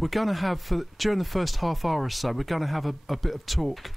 we're going to have for, during the first half hour or so. We're going to have a, a bit of talk.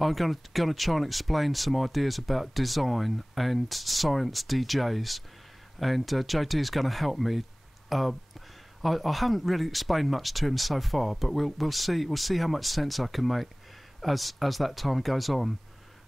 I'm going to going to try and explain some ideas about design and science DJs, and uh, JD is going to help me. Uh, I, I haven't really explained much to him so far, but we'll we'll see we'll see how much sense I can make as as that time goes on.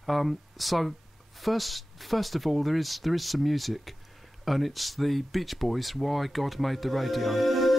Um, so first first of all, there is there is some music, and it's the Beach Boys. Why God made the radio.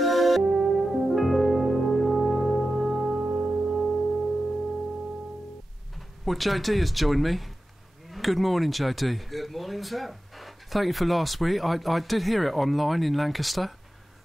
Well, JD has joined me. Good morning, JD. Good morning, Sam. Thank you for last week. I, I did hear it online in Lancaster.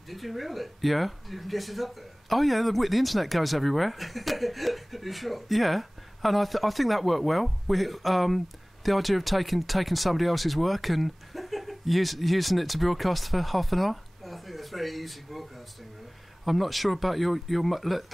Did you really? Yeah. You can get it up there. Oh yeah, the, the internet goes everywhere. Are you sure? Yeah, and I, th- I think that worked well. We um, the idea of taking taking somebody else's work and use, using it to broadcast for half an hour. I think that's very easy broadcasting, really. I'm not sure about your your. mu- Let,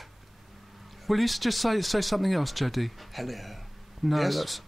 will you just say say something else, JD? Hello. No, Yes? that's.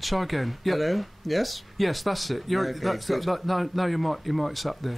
Try again. Yeah. Hello? Yes? Yes, that's it. You're Okay, that's, good. that, no, no, your mic your mic's up there.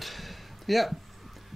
Yeah.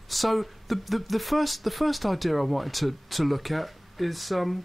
So the, the the first the first idea I wanted to, to look at is um,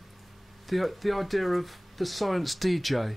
the the idea of the science DJ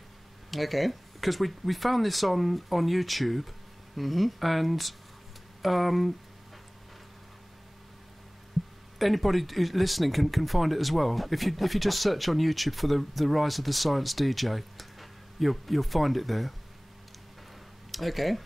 Okay. because we we found this on on YouTube Mm-hmm. and um, anybody who's listening can, can find it as well. If you if you just search on YouTube for the the rise of the science DJ, you'll you'll find it there. Okay.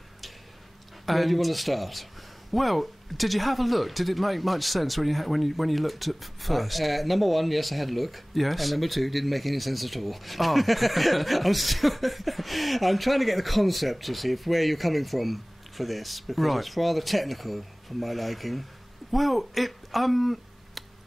Where do you want to start? Well, did you have a look? Did it make much sense when you ha- when you when you looked at first? Uh, uh, number one, yes, I had a look. yes. And number two, didn't make any sense at all. oh, I'm still. I'm trying to get the concept to see if where you're coming from for this because Right. it's rather technical for my liking. well, it um,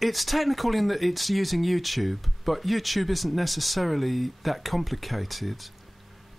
it's technical in that it's using YouTube, but YouTube isn't necessarily that complicated.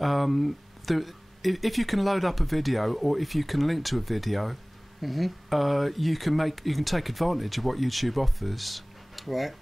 Um, the, if you can load up a video or if you can link to a video, Mm-hmm. uh, you can make you can take advantage of what YouTube offers. Right.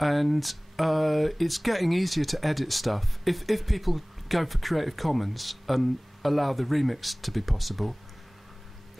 and uh, it's getting easier to edit stuff. If if people go for Creative Commons and allow the remix to be possible,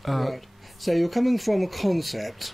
uh, right. So you're coming from a concept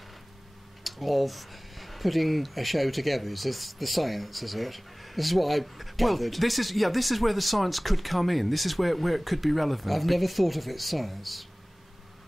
of putting a show together. Is this the science? Is it? This is what I gathered. well, this is yeah, this is where the science could come in. This is where where it could be relevant. I've never thought of it science.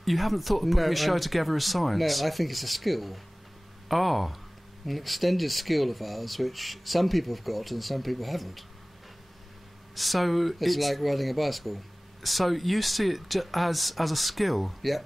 you haven't thought of No, putting a show I'm- together as science. No, I think it's a skill, Ah, an extended skill of ours, which some people have got and some people haven't. so It's, it's, like riding a bicycle. so you see it as as a skill. Yeah.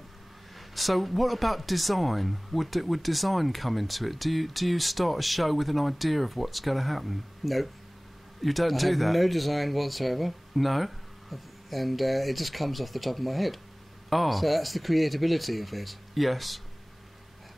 So what about design? Would would design come into it? Do you do you start a show with an idea of what's going to happen? No, You don't I do that. no design whatsoever, no. and uh, it just comes off the top of my head. Oh, So that's the creatability of it. yes.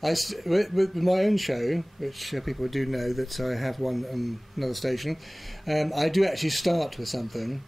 I with, with my own show, which uh, people do know that I have one on another station, um, I do actually start with something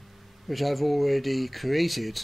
which I've already created.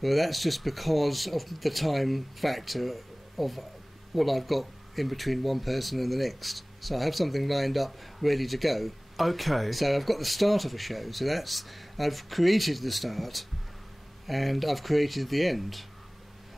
Well, that's just because of the time factor of what I've got in between one person and the next. So I have something lined up, ready to go. Okay. So I've got the start of a show. So that's I've created the start, and I've created the end.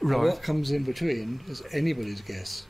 And Right. What comes in between is anybody's guess.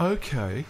Okay.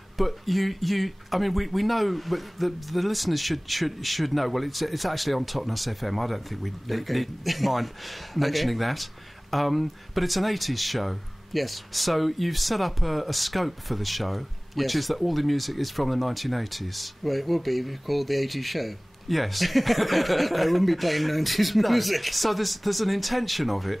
But you, you, I mean, we, we know, but the the listeners should should should know. Well, it's it's actually on Totnes FM. I don't think we need, Okay. need mind mentioning that. Um, but it's an 80s show, Yes. so you've set up a, a scope for the show, which Yes. is that all the music is from the 1980s. Well, it will be We called the 80s show. Yes. I wouldn't be playing 90s No. music. So there's there's an intention of it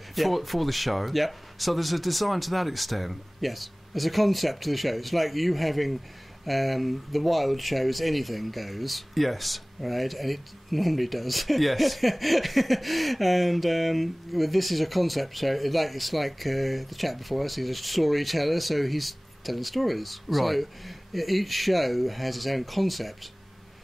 for for the show. Yep. So there's a design to that extent. Yes. There's a concept to the show. It's like you having um, the wild shows, anything goes, Yes. right? And it normally does. Yes. and um, well, this is a concept. So it like it's like uh, the chap before us. He's a storyteller, so he's telling stories. Right. So each show has its own concept.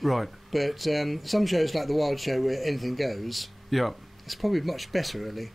right. But um, some shows, like the Wild Show, where anything goes, Yeah. it's probably much better, really.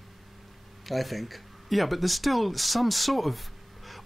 I think. Yeah, but there's still some sort of.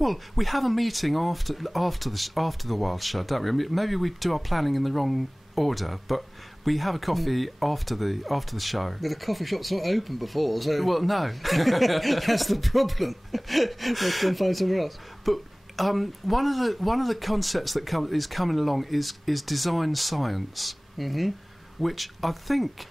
Well, we have a meeting after after the after the wild show, don't we? I mean, maybe we do our planning in the wrong order, but we have a coffee after the after the show. But the coffee shop's not open before, so Well, no, that's the problem. Let's go and find somewhere else. but um, one of the one of the concepts that come, is coming along is is design science, Mm-hmm. which I think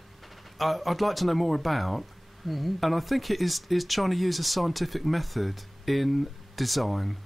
uh, I'd like to know more about, Mm-hmm. and I think it is is trying to use a scientific method in design,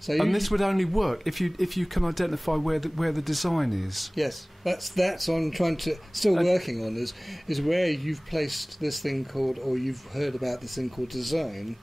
So you, and this would only work if you if you can identify where the where the design is. yes, that's that's on trying to still And- working on is is where you've placed this thing called or you've heard about this thing called design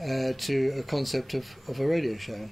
uh, to a concept of, of a radio show.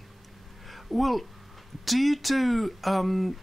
Well, do you do um,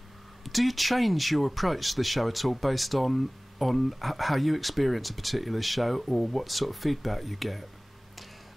do you change your approach to the show at all based on on how you experience a particular show or what sort of feedback you get?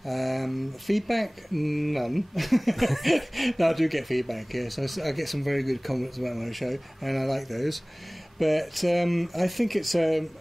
Um, feedback, none. no, I do get feedback. Yes, I, I get some very good comments about my show, and I like those. But um, I think it's um,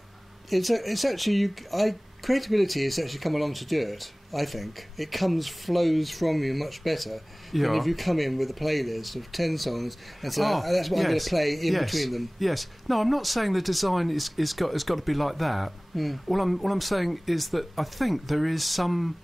it's a, it's actually you, I creativity has actually come along to do it. I think it comes flows from you much better than if you come in with a playlist of ten songs and say Oh, "Ah, that's what I'm going to play in yes. between them. Yes. No, I'm not saying the design is, is got has got to be like that. Hmm. All I'm all I'm saying is that I think there is some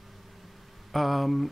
um,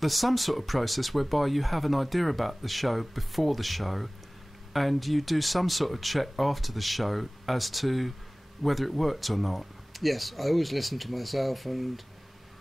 there's some sort of process whereby you have an idea about the show before the show, and you do some sort of check after the show as to whether it worked or not. Yes, I always listen to myself and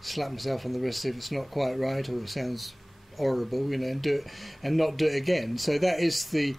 slap myself on the wrist if it's not quite right or it sounds horrible, you know, and do it and not do it again. So that is the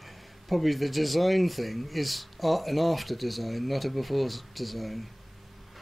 probably the design thing is an after design, not a before design.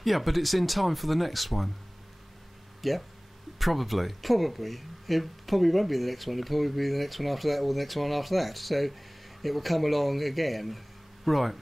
Yeah, but it's in time for the next one. Yeah. Probably. Probably it probably won't be the next one. It'll probably be the next one after that or the next one after that. So it will come along again. Right.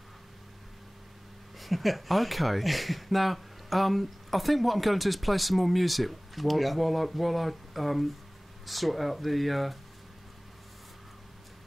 okay. now, um, I think what I'm going to do is play some more music while Yeah. while I while I um, sort out the uh,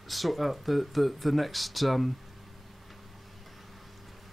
sort out the the the next um,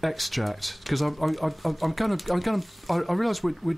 extract because I'm I, I, I'm going to I'm going to I, I realise we're, we.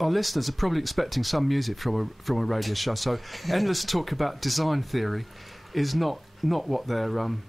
Our listeners are probably expecting some music from a from a radio show, so endless talk about design theory is not not what they're um,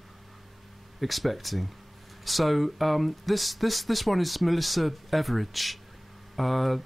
expecting. So um, this this this one is Melissa Etheridge, uh,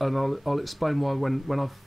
and I'll I'll explain why when when I've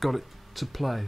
got it to play.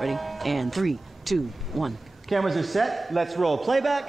Ready? And three, two, one. Cameras are set. Let's roll playback.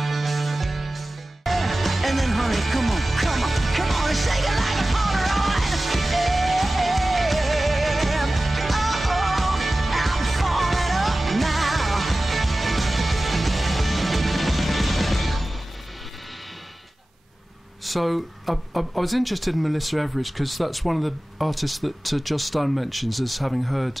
So I, I, I was interested in Melissa Etheridge because that's one of the artists that uh, Joss Stone mentions as having heard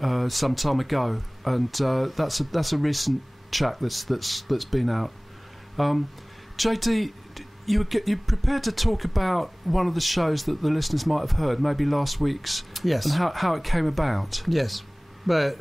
uh, some time ago, and uh, that's a that's a recent track that's that's that's been out. Um, JD, you you prepared to talk about one of the shows that the listeners might have heard, maybe last week's, Yes. and how how it came about. Yes, but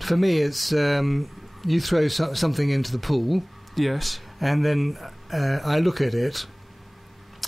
for me, it's um, you throw so- something into the pool, Yes. and then uh, I look at it,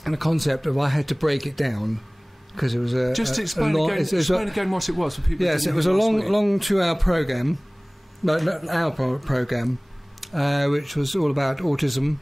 and the concept of I had to break it down because it was a Just a- a explain long- again. it's- it's a- again what it was for people. Yes, it was a long, week. long two-hour program, no, not our pro- program, uh, which was all about autism.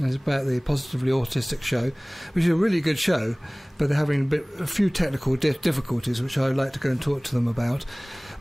It's about the positively autistic show, which is a really good show, but they're having a, bit, a few technical di- difficulties, which I'd like to go and talk to them about.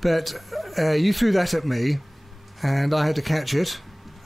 But uh, you threw that at me, and I had to catch it,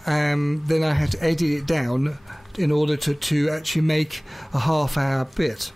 and then I had to edit it down in order to, to actually make a half-hour bit.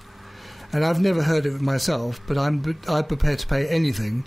And I've never heard of it myself, but I'm I'm prepared to pay anything.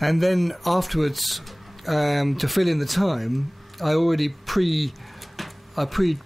And then afterwards, um, to fill in the time, I already pre, I pre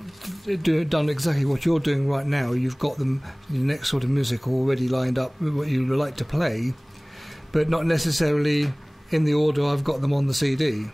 do, done exactly what you're doing right now. You've got them the next sort of music already lined up, what you would like to play, but not necessarily in the order I've got them on the CD.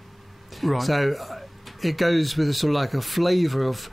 right. So uh, it goes with a sort of like a flavour of.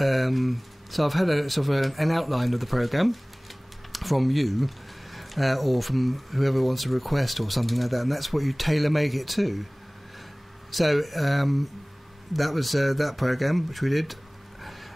Um, so I've had a sort of a, an outline of the program from you, uh, or from whoever wants a request or something like that, and that's what you tailor make it to. So um, that was uh, that program which we did,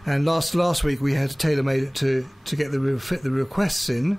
and last last week we had to tailor made it to to get the fit the requests in,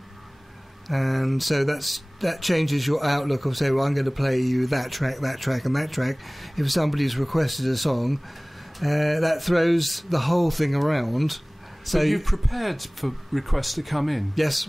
and so that's that changes your outlook of say, well, I'm going to play you that track, that track, and that track. If somebody's requested a song, uh, that throws the whole thing around. So you prepared for requests to come in. yes,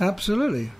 absolutely.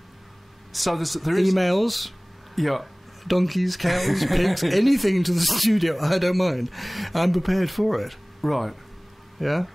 So there's there is Emails, yeah donkeys, cows, pigs, anything to the studio. I don't mind. I'm prepared for it. right. Yeah.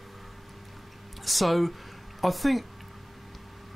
So I think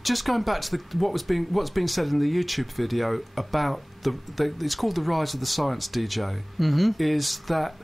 just going back to the, what was being what's being said in the YouTube video about the, the it's called the rise of the science DJ Mm-hmm. is that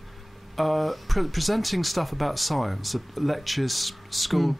uh, pre- presenting stuff about science, uh, lectures, school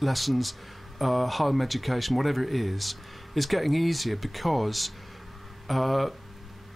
lessons, uh, home education, whatever it is, is getting easier because uh,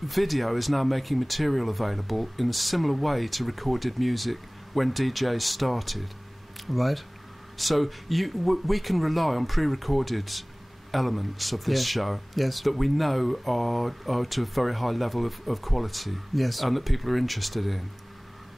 video is now making material available in a similar way to recorded music when DJs started. Right. So you, w- we can rely on pre-recorded elements of this Yeah. show Yes. that we know are, are to a very high level of, of quality Yes. and that people are interested in.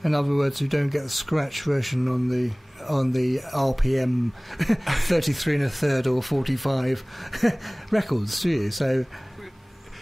In other words, you don't get the scratch version on the on the RPM 33 and a third or 45 records, do you? So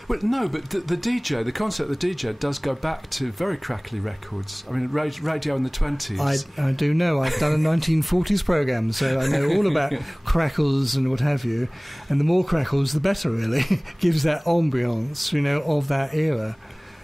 Well, no, but the, the DJ, the concept of the DJ does go back to very crackly records. I mean, radio in the 20s. I, I do know. I've done a 1940s program, so I know all about crackles and what have you. And the more crackles, the better, really. Gives that ambiance, you know, of that era.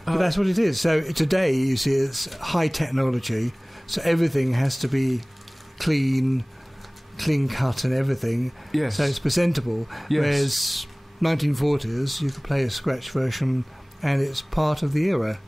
But Uh, that's what it is. So today, you see, it's high technology, so everything has to be clean, clean cut, and everything. yes. So it's presentable. Yes. Whereas 1940s, you could play a scratch version, and it's part of the era.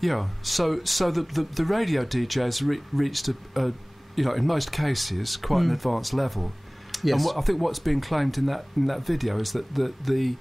Yeah. So, so the, the, the radio DJs re- reached a, a, you know, in most cases, quite an Mm. advanced level. Yes. And what, I think what's being claimed in that in that video is that the the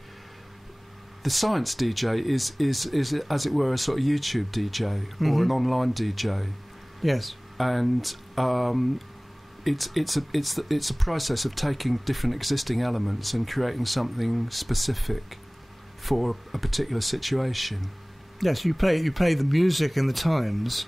the science DJ is is is as it were a sort of YouTube DJ or Mhm. an online DJ, yes. and um, it's it's a it's the- it's a process of taking different existing elements and creating something specific for a particular situation. Yes, you play you play the music and the times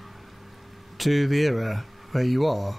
to the era where you are.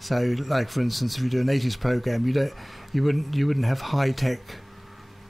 So, like for instance, if you do an '80s program, you don't you wouldn't you wouldn't have high tech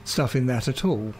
stuff in that at all.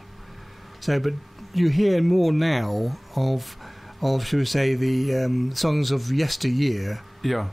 So, but you hear more now of of shall we say the um, songs of yesteryear. Yeah,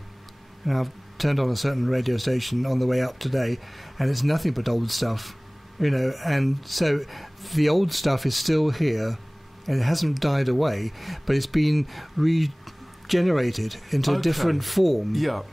And I've turned on a certain radio station on the way up today, and it's nothing but old stuff, you know. And so the old stuff is still here, and it hasn't died away, but it's been regenerated into a different form. yeah,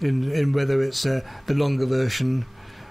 In in whether it's uh, the longer version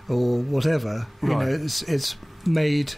or whatever, you know, it's it's made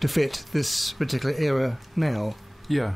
to fit this particular era now. yeah,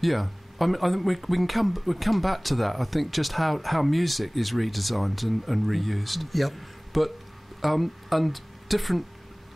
yeah. I mean, I think we, we can come we come back to that. I think just how, how music is redesigned and, and reused. Yep. but um, and different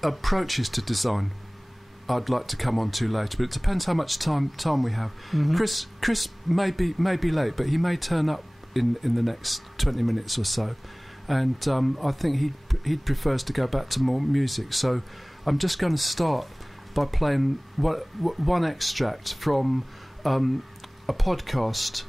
approaches to design. I'd like to come on to later, but it depends how much time time we have. Mhm. Chris Chris may be may be late, but he may turn up in, in the next twenty minutes or so, and um, I think he he prefers to go back to more music. So I'm just going to start by playing one, one extract from um, a podcast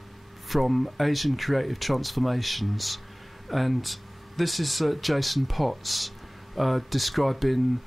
from Asian Creative Transformations, and this is uh, Jason Potts uh, describing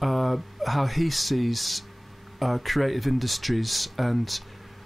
uh, how he sees uh, creative industries and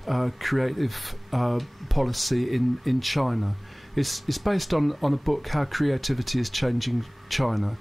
uh, creative uh, policy in, in China. It's, it's based on, on a book, How Creativity is Changing China.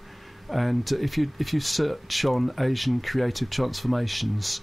And if you if you search on Asian creative transformations,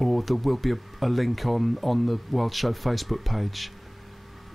or there will be a, a link on, on the Wild Show Facebook page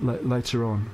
la- later on.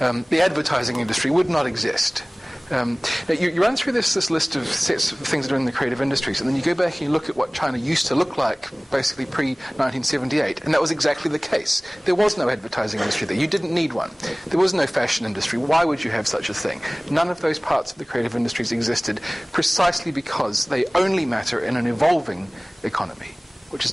um, the advertising industry would not exist. Um, you, you run through this, this list of sets of things that are in the creative industries, and then you go back and you look at what China used to look like, basically pre 1978, and that was exactly the case. There was no advertising industry there. You didn't need one. There was no fashion industry. Why would you have such a thing? None of those parts of the creative industries existed precisely because they only matter in an evolving economy which is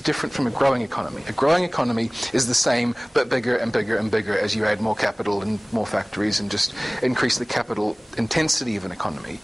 different from a growing economy. A growing economy is the same, but bigger and bigger and bigger as you add more capital and more factories and just increase the capital intensity of an economy.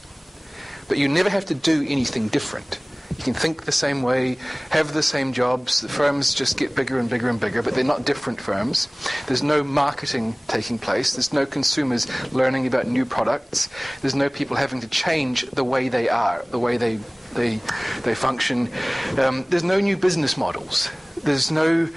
But you never have to do anything different. You can think the same way, have the same jobs. The firms just get bigger and bigger and bigger, but they're not different firms. There's no marketing taking place. There's no consumers learning about new products. There's no people having to change the way they are, the way they they they function. Um, there's no new business models. There's no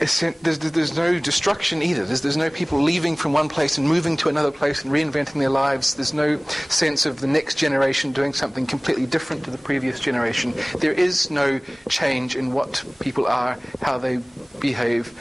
there's, there's no destruction either. There's, there's no people leaving from one place and moving to another place and reinventing their lives. There's no sense of the next generation doing something completely different to the previous generation. There is no change in what people are, how they behave.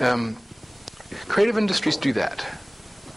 Um, creative industries do that.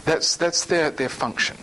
That's, that's their, their function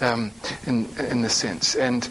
um, in, in this sense. And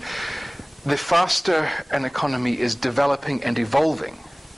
the faster an economy is developing and evolving,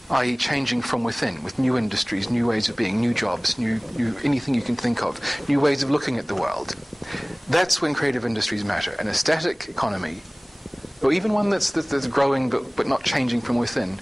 i.e., changing from within with new industries, new ways of being, new jobs, new, new anything you can think of, new ways of looking at the world. That's when creative industries matter. An a static economy, or even one that's, that's growing but, but not changing from within,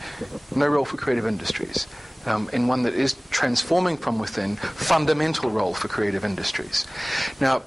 no role for creative industries. Um, in one that is transforming from within, fundamental role for creative industries. Now,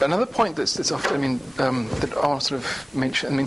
another point that's, that's often, I mean, um, that I'll sort of mention, I mean,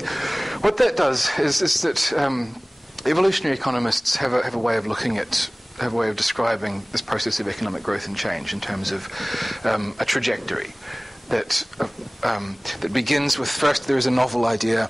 what that does is, is that um, evolutionary economists have a, have a way of looking at have a way of describing this process of economic growth and change in terms of um, a trajectory that uh, um, that begins with first there is a novel idea,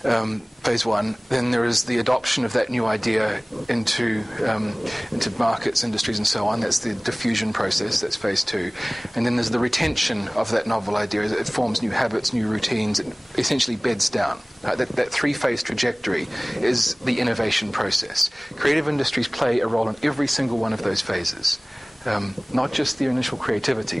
um, phase one. Then there is the adoption of that new idea into um, into markets, industries, and so on. That's the diffusion process. That's phase two. And then there's the retention of that novel idea. It forms new habits, new routines. It essentially beds down. Uh, that, that three-phase trajectory is the innovation process. Creative industries play a role in every single one of those phases um, not just the initial creativity,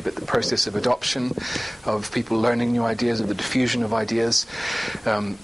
but the process of adoption, of people learning new ideas, of the diffusion of ideas. Um,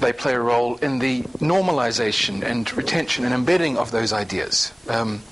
they play a role in the normalization and retention and embedding of those ideas. Um,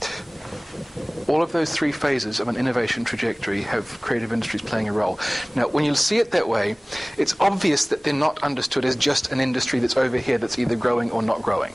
all of those three phases of an innovation trajectory have creative industries playing a role. Now, when you see it that way, it's obvious that they're not understood as just an industry that's over here that's either growing or not growing,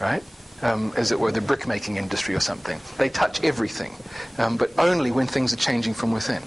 right? Um, as it were, the brickmaking industry or something. They touch everything, um, but only when things are changing from within.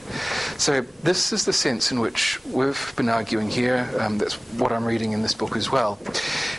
So this is the sense in which we've been arguing here, um, that's what I'm reading in this book as well,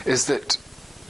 is that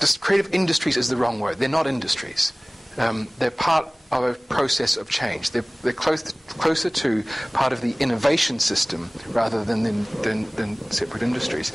just creative industries is the wrong word. They're not industries. Um, they're part of a process of change. They're, they're close, closer to part of the innovation system rather than, than, than, than separate industries.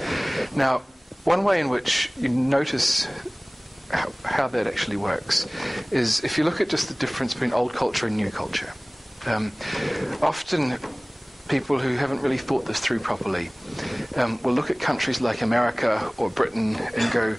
Now, one way in which you notice how, how, that actually works is if you look at just the difference between old culture and new culture. Um, often people who haven't really thought this through properly um, will look at countries like America or Britain and go,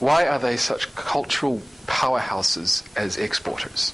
why are they such cultural powerhouses as exporters?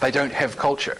They don't have culture.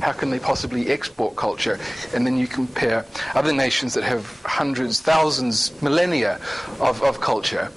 How can they possibly export culture? And then you compare other nations that have hundreds, thousands, millennia of, of culture,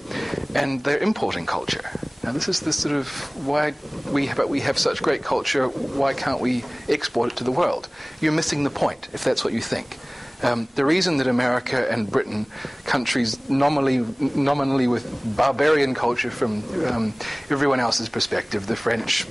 and they're importing culture. Now, this is the sort of why we have, we have such great culture. Why can't we export it to the world? You're missing the point if that's what you think. Um, the reason that America and Britain, countries nominally, nominally with barbarian culture from um, everyone else's perspective, the French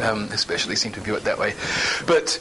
um, especially seem to view it that way. But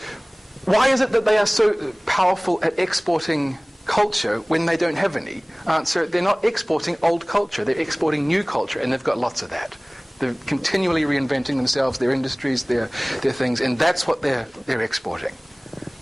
why is it that they are so powerful at exporting culture when they don't have any? Uh, Answer, they're not exporting old culture, they're exporting new culture, and they've got lots of that. They're continually reinventing themselves, their industries, their, their things, and that's what they're, they're exporting.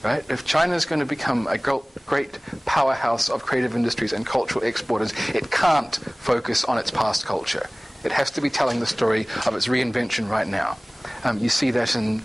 Right? If China is going to become a great powerhouse of creative industries and cultural exporters, it can't focus on its past culture. It has to be telling the story of its reinvention right now. Um, you see that in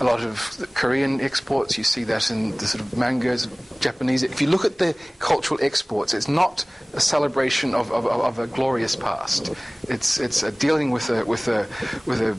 a lot of Korean exports. You see that in the sort of mangas, Japanese. If you look at the cultural exports, it's not a celebration of, of, of a glorious past. It's it's dealing with a with a with a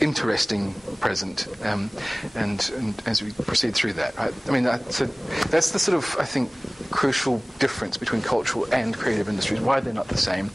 interesting present. Um, and, and as we proceed through that, right? I mean, that's, a, that's the sort of I think crucial difference between cultural and creative industries. Why they're not the same.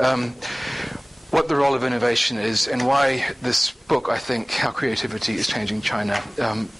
Um, what the role of innovation is and why this book, I think, How Creativity is Changing China, um,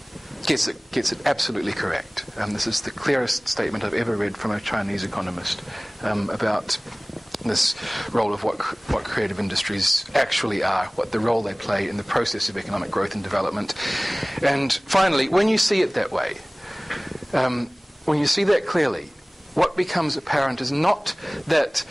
gets, it, gets it absolutely correct. Um, this is the clearest statement I've ever read from a Chinese economist um, about this role of what, what creative industries actually are, what the role they play in the process of economic growth and development. And finally, when you see it that way, um, when you see that clearly, what becomes apparent is not that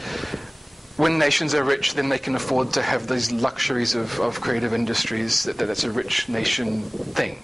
when nations are rich, then they can afford to have these luxuries of, of creative industries. That, that's a rich nation thing.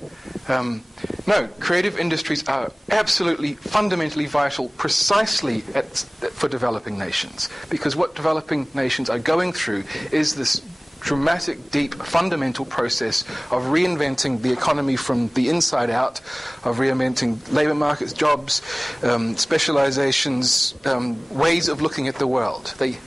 Um, no, creative industries are absolutely fundamentally vital precisely at, for developing nations. Because what developing nations are going through is this dramatic, deep, fundamental process of reinventing the economy from the inside out, of reinventing labour markets, jobs, um, specializations, um, ways of looking at the world. They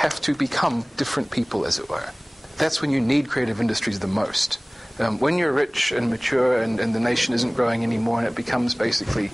have to become different people, as it were. That's when you need creative industries the most. Um, when you're rich and mature and, and, the nation isn't growing anymore and it becomes basically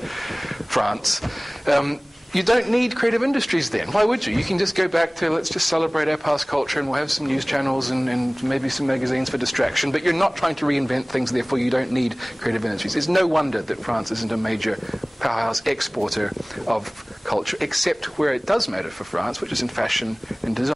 France, um, you don't need creative industries then. Why would you? You can just go back to let's just celebrate our past culture and we'll have some news channels and, and maybe some magazines for distraction, but you're not trying to reinvent things, therefore you don't need creative industries. It's no wonder that France isn't a major powerhouse exporter of culture, except where it does matter for France, which is in fashion and design.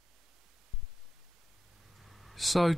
So,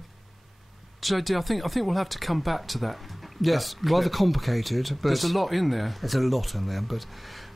JD, I think I think we'll have to come back to that. Yes, that rather complicated, but There's a lot in there. There's a lot in there, but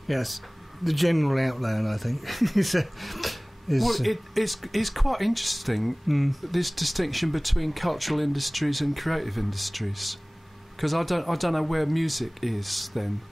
yes, the general outline, I think, is. Uh, is Well, it, it's it's quite interesting mm, this distinction between cultural industries and creative industries, because I don't I don't know where music is then,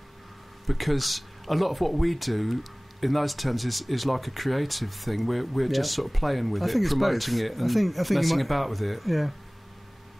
because a lot of what we do in those terms is, is like a creative thing. We're we're Yeah. just sort of playing with I it, think promoting it, I and think- I think messing might- about with it. yeah.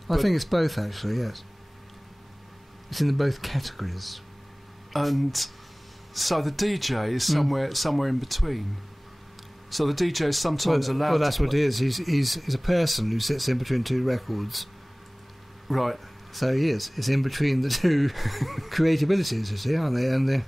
I But- think it's both, actually. Yes, it's in the both categories. and so the DJ is Mm. somewhere somewhere in between. So the DJ is sometimes well, allowed. well, that's what it is. He's, he's he's a person who sits in between two records. Right. So he is. It's in between the two creatibilities, you see, aren't they? And the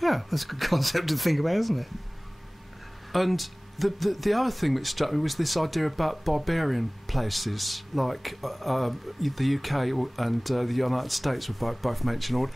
yeah, that's a good concept to think about, isn't it? And the, the the other thing which struck me was this idea about barbarian places like uh, um, the UK and uh, the United States were both, both mentioned. Or,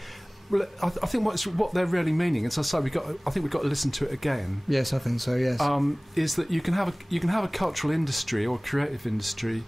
well, I, I think what's, what they're really meaning, as I say, we got I think we've got to listen to it again. Yes, I think so. Yes. Um, is that you can have a you can have a cultural industry or creative industry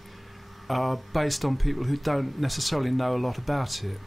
uh, based on people who don't necessarily know a lot about it,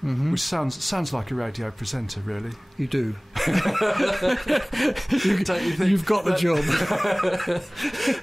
hmm which sounds sounds like a radio presenter, really. You do. You? You've got the that- job.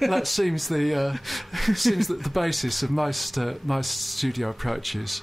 that seems the uh, seems the, the basis of most uh, most studio approaches.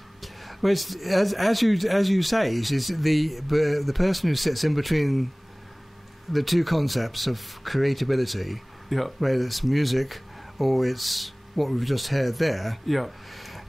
Well, it's, as as you as you say, is is the the person who sits in between the two concepts of creatability, Yeah, whether it's music or it's what we've just heard there. yeah,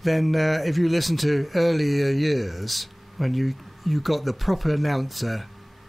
Then, uh, if you listen to earlier years when you you got the proper announcer,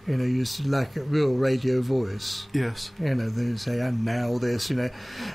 you know, used like a real radio voice. yes, You know, they say, and now this, you know.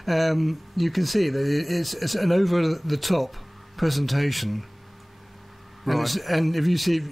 Um, you can see that it's, it's an over the top presentation. And, right. it's, and if you see,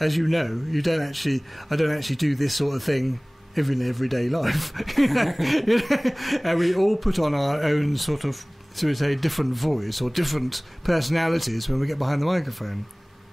as you know, you don't actually, I don't actually do this sort of thing every in everyday life. You know? You know? and we all put on our own sort of, so we say, different voice or different personalities when we get behind the microphone.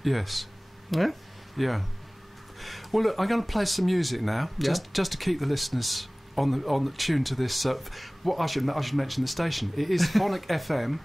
Yes, Yeah? yeah. Well, look, I'm going to play some music now, Yeah. just just to keep the listeners on the on the tune to this. Uh, what I should I should mention the station. It is Phonic FM,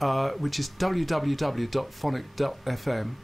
uh, which is www.phonic.fm,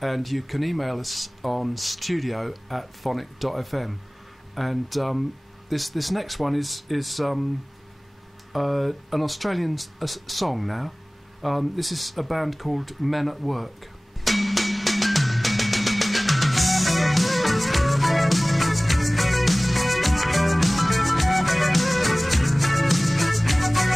and you can email us on studio at phonic.fm. And um, this this next one is is um, uh, an Australian s- song now. Um, this is a band called Men at Work.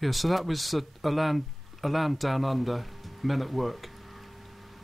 Yeah, so that was a, a land a land down under, men at work.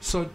So,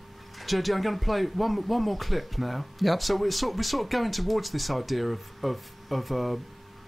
JD, I'm going to play one one more clip now. Yep. So we're sort we're sort of going towards this idea of of of uh,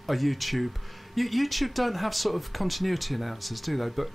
a YouTube. You, YouTube don't have sort of continuity announcers, do they? But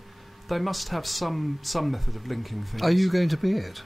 they must have some some method of linking things. Are you going to be it?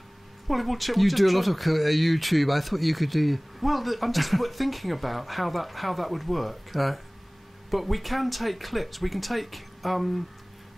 Well, we'll, ch- we'll You do a lot of co- uh, YouTube. I thought you could do. Well, the, I'm just thinking about how that how that would work. Uh, But we can take clips. We can take. Um,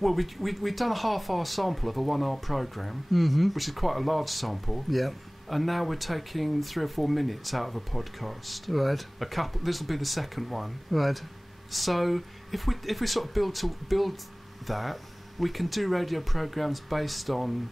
well, we, we we've done a half-hour sample of a one-hour program, mm-hmm. which is quite a large sample. Yeah. and now we're taking three or four minutes out of a podcast. Right, A couple. This will be the second one. right. So if we if we sort of build to build that, we can do radio programs based on.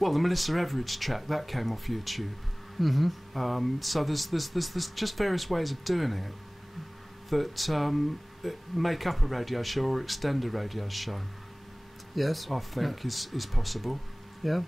Well, the Melissa Etheridge track that came off YouTube. Mm-hmm. Um, so there's, there's there's there's just various ways of doing it that um, make up a radio show or extend a radio show. Yes. I think is is possible. Yeah.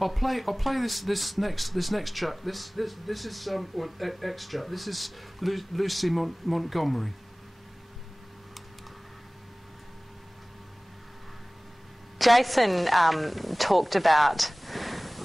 I'll play. I'll play this. This next. This next track. This. This. This is um. Or e- extra. This is Lu- Lucy Mon- Montgomery. Jason um, talked about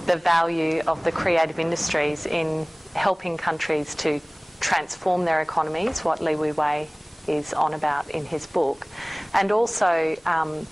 the value of the creative industries in helping countries to transform their economies, what Li Wu Wei is on about in his book, and also um,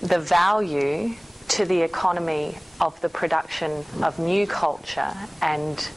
the value to the economy of the production of new culture and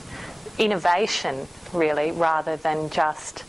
innovation, really, rather than just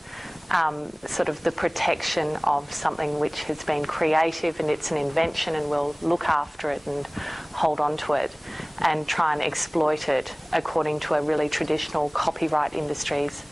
um, sort of the protection of something which has been creative and it's an invention and we'll look after it and hold on to it and try and exploit it according to a really traditional copyright industry's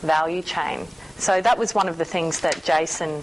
value chain. So that was one of the things that Jason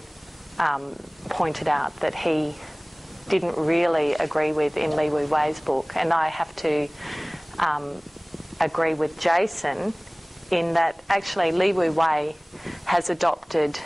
um, pointed out that he didn't really agree with in Li Wei's book, and I have to um, agree with Jason in that actually Li Wei has adopted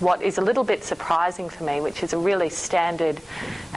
what is a little bit surprising for me, which is a really standard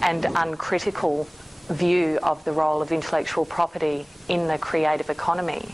and uncritical view of the role of intellectual property in the creative economy.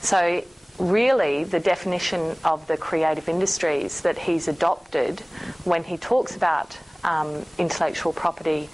So, really, the definition of the creative industries that he's adopted when he talks about um, intellectual property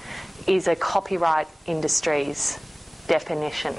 is a copyright industries definition.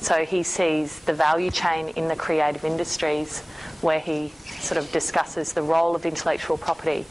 So he sees the value chain in the creative industries where he sort of discusses the role of intellectual property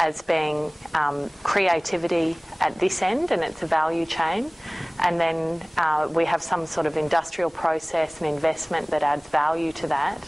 as being um, creativity at this end and it's a value chain. And then uh, we have some sort of industrial process and investment that adds value to that.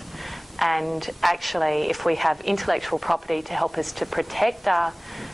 And actually, if we have intellectual property to help us to protect our,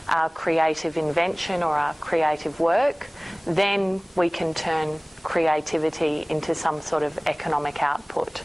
our creative invention or our creative work, then we can turn creativity into some sort of economic output.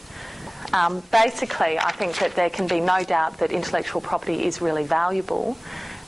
Um, basically, I think that there can be no doubt that intellectual property is really valuable,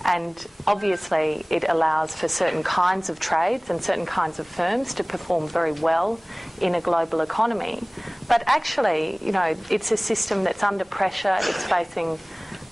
and obviously it allows for certain kinds of trades and certain kinds of firms to perform very well in a global economy. But actually, you know, it's a system that's under pressure, it's facing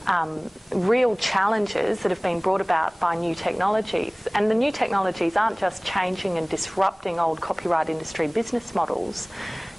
um, real challenges that have been brought about by new technologies. And the new technologies aren't just changing and disrupting old copyright industry business models,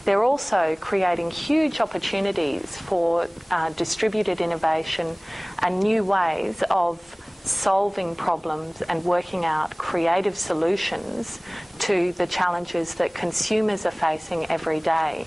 they're also creating huge opportunities for uh, distributed innovation and new ways of solving problems and working out creative solutions to the challenges that consumers are facing every day.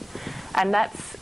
And that's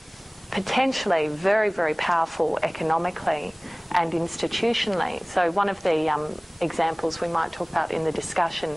potentially very, very powerful economically and institutionally. So, one of the um, examples we might talk about in the discussion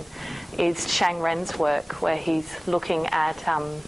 is Shang Ren's work, where he's looking at um,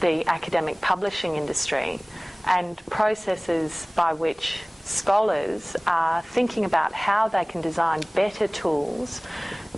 the academic publishing industry and processes by which scholars are thinking about how they can design better tools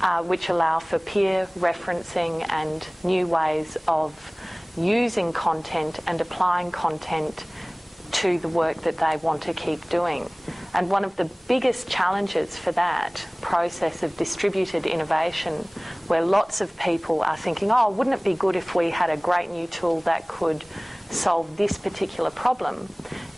uh, which allow for peer referencing and new ways of using content and applying content to the work that they want to keep doing. And one of the biggest challenges for that process of distributed innovation, where lots of people are thinking, oh, wouldn't it be good if we had a great new tool that could solve this particular problem,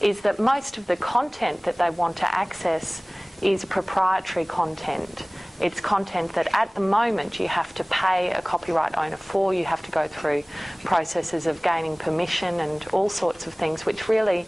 is that most of the content that they want to access is proprietary content. It's content that at the moment you have to pay a copyright owner for, you have to go through processes of gaining permission and all sorts of things, which really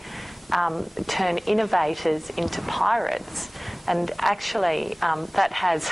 um, turn innovators into pirates. And actually, um, that has.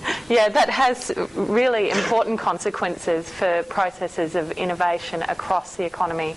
yeah, that has really important consequences for processes of innovation across the economy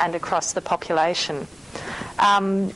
and across the population. Um,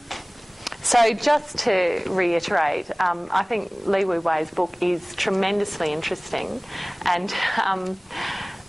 so, just to reiterate, um, I think Li Wu Wei's book is tremendously interesting, and um,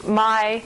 my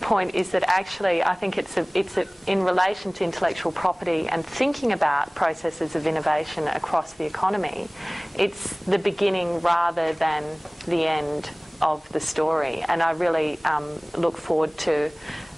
point is that actually I think it's a, it's a, in relation to intellectual property and thinking about processes of innovation across the economy, it's the beginning rather than the end of the story. And I really um, look forward to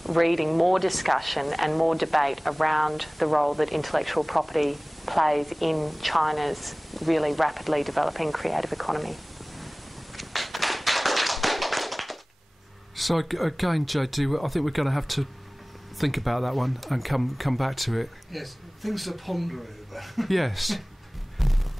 reading more discussion and more debate around the role that intellectual property plays in China's really rapidly developing creative economy. So again, JD, I think we're going to have to think about that one and come come back to it. Yes, things to ponder over. Yes,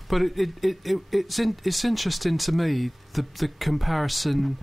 but it, it, it, it it's in, it's interesting to me the the comparison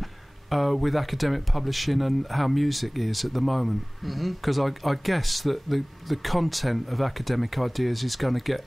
uh, with academic publishing and how music is at the moment. mm-hmm. Because I, I guess that the the content of academic ideas is going to get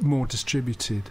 more distributed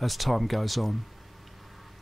as time goes on,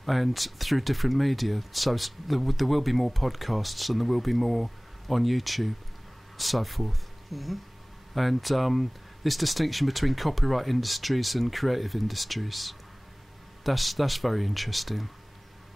and through different media. So there, there will be more podcasts and there will be more on YouTube, so forth. Mm-hmm. and um, this distinction between copyright industries and creative industries. That's that's very interesting.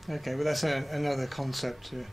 Okay, well that's a, another concept to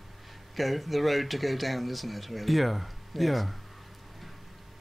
go the road to go down, isn't it? Really? Yeah, Yes.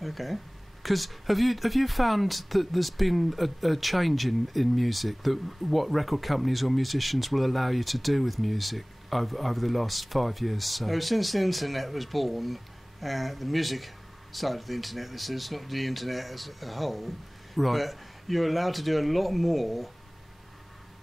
yeah. Okay. Because have you have you found that there's been a, a change in, in music that what record companies or musicians will allow you to do with music over over the last five years? So Oh, since the internet was born, uh, the music side of the internet, this is not the internet as a whole, right, but you're allowed to do a lot more,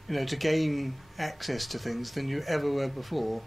you know, to gain access to things than you ever were before.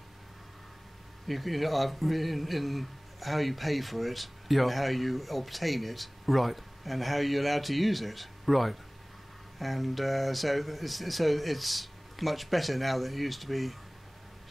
You, you know, I've, in, in how you pay for it, and yeah, how you obtain it, right, and how you're allowed to use it, right, and uh, so it's, so it's much better now than it used to be,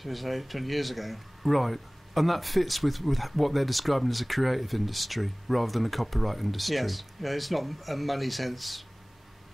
should say, 20 years ago. right. And that fits with, with what they're describing as a creative industry rather than a copyright industry. Yes, yeah, it's not a money sense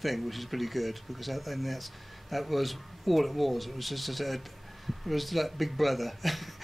thing, which is pretty good because that, and that's that was all it was. It was just a, it was like Big Brother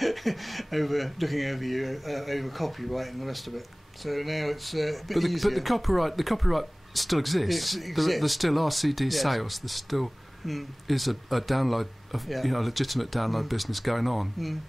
over looking over you uh, over copyright and the rest of it. So now it's uh, a bit But the, easier. but the copyright the copyright still exists. It There, exists. there still are CD Yes. sales. There still mm, is a, a download of Yeah. you know legitimate download Mm. business going on. mm,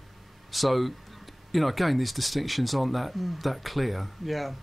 So you know again these distinctions aren't that mm. that clear. Yeah.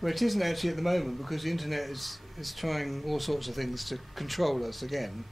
Well, it isn't actually at the moment because the internet is is trying all sorts of things to control us again.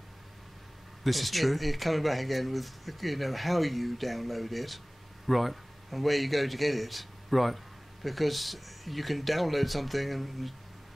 This is true, It, it coming back again with you know how you download it right? and where you go to get it. Right, because you can download something and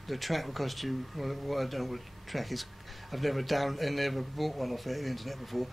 the track will cost you. Well, well, I don't know what track is. I've never down and never bought one off the internet before,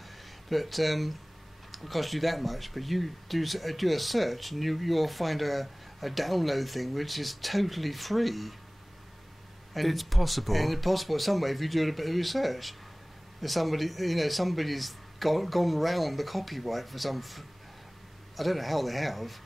but um, it cost you that much. But you do uh, do a search and you you'll find a, a download thing which is totally free. And it's possible. and it's possible some way if you do a bit of research. There's somebody you know somebody's gone gone round the copyright for some. I don't know how they have,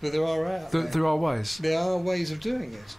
but there are out There, there. there are ways. There are ways of doing it.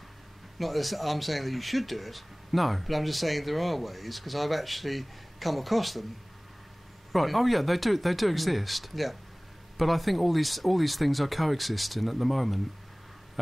Not that I'm saying that you should do it, No, but I'm just saying there are ways because I've actually come across them. right. Oh yeah, they do. They Mm. do exist. Yeah. But I think all these all these things are coexisting at the moment,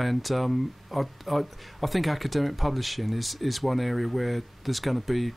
and um, I, I I think academic publishing is is one area where there's going to be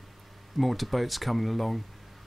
more debates coming along,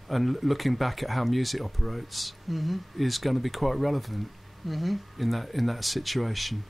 and l- looking back at how music operates Mm-hmm. is going to be quite relevant Mm-hmm. in that in that situation.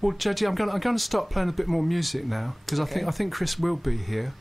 Well, JD, I'm going to, I'm going to start playing a bit more music now because I think I think Chris will be here,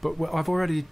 but I've already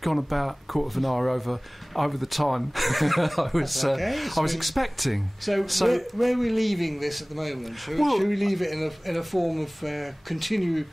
gone about a quarter of an hour over over the time I was uh, okay. I was expecting. So, So- where, where are we leaving this at the moment? Should, Well- should we leave it in a in a form of uh, continue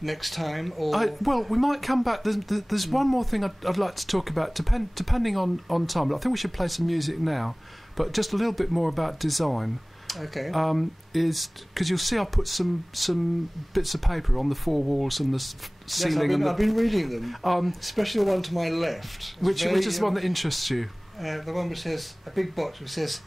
next time, or I, well, we might come back. There's, there's- there's Mm. one more thing I'd, I'd like to talk about, depend, depending on, on time. But I think we should play some music now, but just a little bit more about design. Okay? Um, is because you'll see I put some some bits of paper on the four walls and the f- yes, ceiling I've been, and I've been reading them, um, especially the one to my left. Which very, which is the one um, that interests you. uh, the one which says a big box which says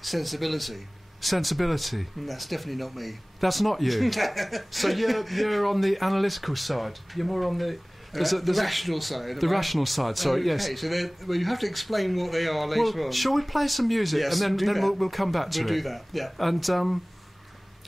sensibility, Sensibility. and that's definitely not me. That's not you. so you're you're on the analytical side. You're more on the There's a- there's the rational side. the I? rational side. Sorry, okay, yes. So well, you have to explain what they are later Well, on. shall we play some music Yes, and then then we'll, we'll come back to we'll it. do that. Yeah. And um,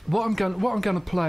what I'm going what I'm going to play